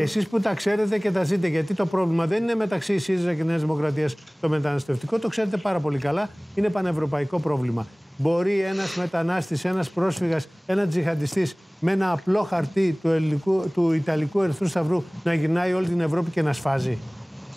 Εσείς που τα ξέρετε και τα ζείτε, γιατί το πρόβλημα δεν είναι μεταξύ ΣΥΡΙΖΑ και Νέας Δημοκρατίας το μεταναστευτικό, το ξέρετε πάρα πολύ καλά, είναι πανευρωπαϊκό πρόβλημα. Μπορεί ένας μετανάστης, ένας πρόσφυγας, ένας τζιχαντιστής με ένα απλό χαρτί του, ελληνικού, του Ιταλικού Ερυθρού Σταυρού να γυρνάει όλη την Ευρώπη και να σφάζει.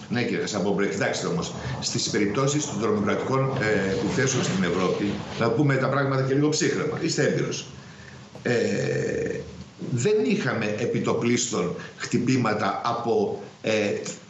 Ναι, κύριε Σαμπόμπρε, κοιτάξτε όμως, στις περιπτώσεις των δρομοκρατικών ε, επιθέσεων στην Ευρώπη, να πούμε τα πράγματα και λίγο ψύχρεμα. Είστε έμπειρος. Ε, δεν είχαμε επιτοπλίστων χτυπήματα από, ε,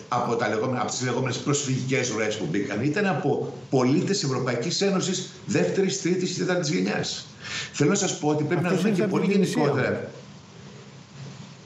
από, τα λεγόμενα, από τις λεγόμενες προσφυγικές ροές που μπήκαν. Ήταν από πολίτες Ευρωπαϊκής Ένωσης δεύτερης, τρίτης και τέταρτης γενιάς. Θέλω να σας πω ότι πρέπει να δούμε και πολύ γενικότερα.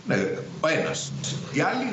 Ναι, ο ένας. Οι άλλοι,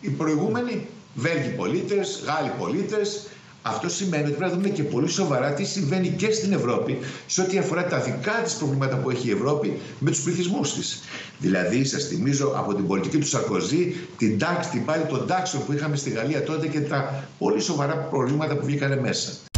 οι προηγούμενοι, Βέλγοι πολίτες, Γάλλοι πολίτες, αυτό σημαίνει ότι πρέπει να δούμε και πολύ σοβαρά τι συμβαίνει και στην Ευρώπη σε ό,τι αφορά τα δικά της προβλήματα που έχει η Ευρώπη με τους πληθυσμούς της. Δηλαδή, σας θυμίζω από την πολιτική του Σαρκοζή, την τάξη, την πάλη των τάξεων που είχαμε στη Γαλλία τότε και τα πολύ σοβαρά προβλήματα που βγήκαν μέσα.